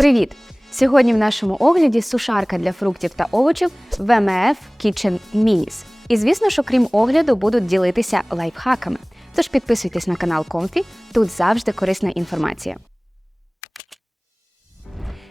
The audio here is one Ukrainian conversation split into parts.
Привіт! Сьогодні в нашому огляді сушарка для фруктів та овочів VMF Kitchen Minis. І звісно, що крім огляду будуть ділитися лайфхаками. Тож підписуйтесь на канал Comfy, тут завжди корисна інформація.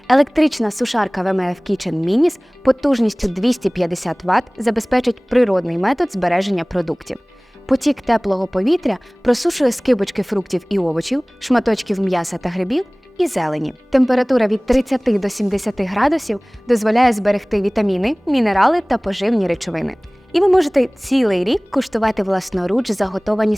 Електрична сушарка VMF Kitchen Minis потужністю 250 Вт забезпечить природний метод збереження продуктів. Потік теплого повітря просушує скибочки фруктів і овочів, шматочків м'яса та грибів і зелені. Температура від 30 до 70 градусів дозволяє зберегти вітаміни, мінерали та поживні речовини. І ви можете цілий рік куштувати власноруч заготовані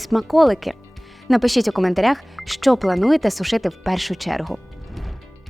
смаколики. Напишіть у коментарях, що плануєте сушити в першу чергу.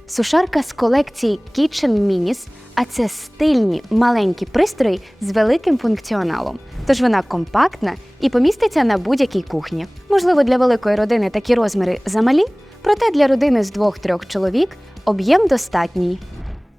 Сушарка з колекції Kitchen Minis, а це стильні маленькі пристрої з великим функціоналом. Тож вона компактна і поміститься на будь-якій кухні. Можливо, для великої родини такі розміри замалі, проте для родини з двох-трьох чоловік об'єм достатній.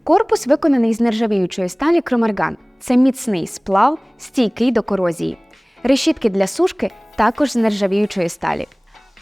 Корпус виконаний з нержавіючої сталі Кромарган. Це міцний сплав, стійкий до корозії. Решітки для сушки також з нержавіючої сталі.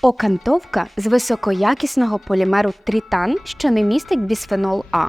Окантовка з високоякісного полімеру Трітан, що не містить бісфенол А.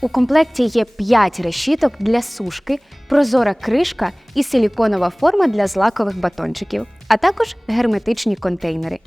У комплекті є 5 решіток для сушки, прозора кришка і силіконова форма для злакових батончиків, а також герметичні контейнери.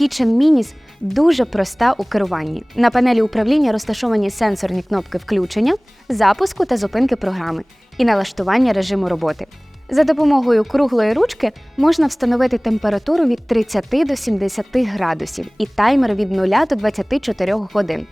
Kitchen Minis дуже проста у керуванні. На панелі управління розташовані сенсорні кнопки включення, запуску та зупинки програми і налаштування режиму роботи. За допомогою круглої ручки можна встановити температуру від 30 до 70 градусів і таймер від 0 до 24 годин.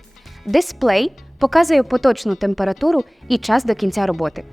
Дисплей показує поточну температуру і час до кінця роботи.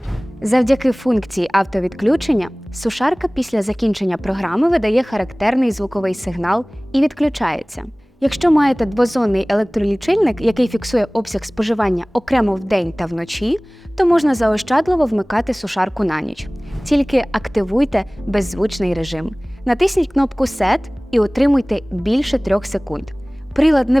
Завдяки функції автовідключення сушарка після закінчення програми видає характерний звуковий сигнал і відключається. Якщо маєте двозонний електролічильник, який фіксує обсяг споживання окремо вдень та вночі, то можна заощадливо вмикати сушарку на ніч. Тільки активуйте беззвучний режим. Натисніть кнопку Set і отримуйте більше 3 секунд. Прилад не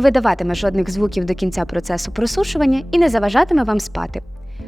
видаватиме жодних звуків до кінця процесу просушування і не заважатиме вам спати.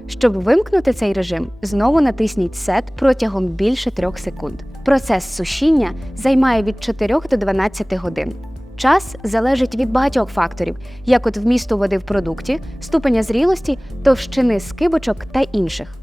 Щоб вимкнути цей режим, знову натисніть Set протягом більше 3 секунд. Процес сушіння займає від 4 до 12 годин. Час залежить від багатьох факторів, як от вмісту води в продукті, ступеня зрілості, товщини скибочок та інших.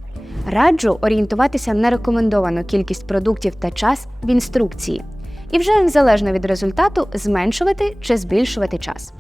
Раджу орієнтуватися на рекомендовану кількість продуктів та час в інструкції, і вже залежно від результату зменшувати чи збільшувати час.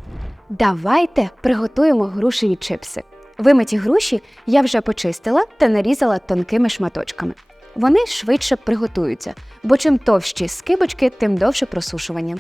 Давайте приготуємо грушеві чипси. Вимиті груші я вже почистила та нарізала тонкими шматочками. Вони швидше приготуються, бо чим товщі скибочки, тим довше просушування.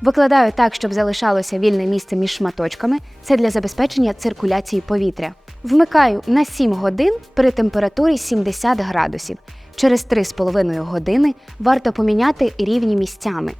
Викладаю так, щоб залишалося вільне місце між шматочками. Це для забезпечення циркуляції повітря. Вмикаю на 7 годин при температурі 70 градусів. Через 3,5 години варто поміняти рівні місцями.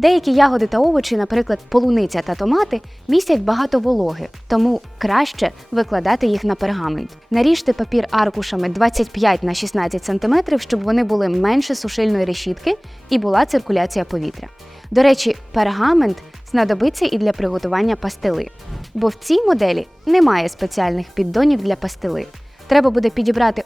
Деякі ягоди та овочі, наприклад, полуниця та томати, містять багато вологи, тому краще викладати їх на пергамент. Наріжте папір аркушами 25 на 16 см, щоб вони були менше сушильної решітки і була циркуляція повітря. До речі, пергамент знадобиться і для приготування пастили, бо в цій моделі немає спеціальних піддонів для пастили. Треба буде підібрати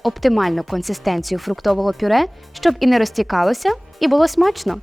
оптимальну консистенцію фруктового пюре, щоб і не розтікалося, і було смачно.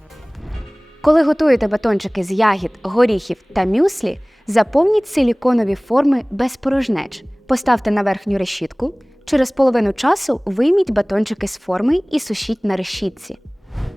Коли готуєте батончики з ягід, горіхів та мюслі, заповніть силіконові форми без порожнеч. Поставте на верхню решітку. Через половину часу вийміть батончики з форми і сушіть на решітці.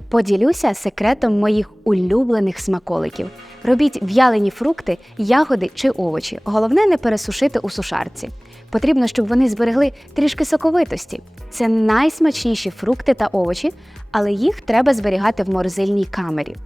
Поділюся секретом моїх улюблених смаколиків. Робіть в'ялені фрукти, ягоди чи овочі. Головне не пересушити у сушарці. Потрібно, щоб вони зберегли трішки соковитості. Це найсмачніші фрукти та овочі, але їх треба зберігати в морозильній камері.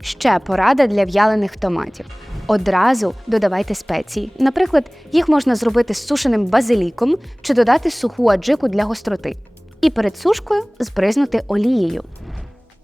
Ще порада для в'ялених томатів. Одразу додавайте спеції. Наприклад, їх можна зробити з сушеним базиліком чи додати суху аджику для гостроти. І перед сушкою збризнути олією.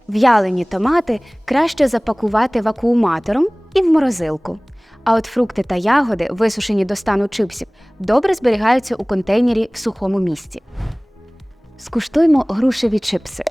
В'ялені томати краще запакувати вакууматором і в морозилку. А от фрукти та ягоди, висушені до стану чипсів, добре зберігаються у контейнері в сухому місці. Скуштуймо грушеві чипси.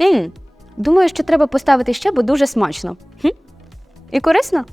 Ммм, думаю, що треба поставити ще, бо дуже смачно. Хм? І корисно?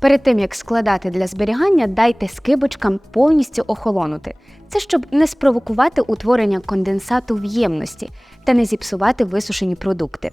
Перед тим як складати для зберігання, дайте скибочкам повністю охолонути. Це щоб не спровокувати утворення конденсату в ємності та не зіпсувати висушені продукти.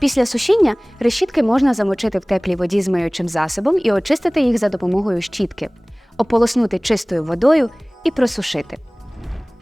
Після сушіння решітки можна замочити в теплій воді з миючим засобом і очистити їх за допомогою щітки, ополоснути чистою водою і просушити.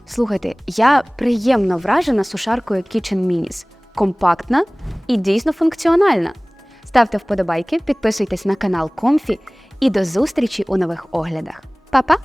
Слухайте, я приємно вражена сушаркою Kitchen Minis. Компактна і дійсно функціональна. Ставте вподобайки, підписуйтесь на канал Комфі і до зустрічі у нових оглядах. Па-па!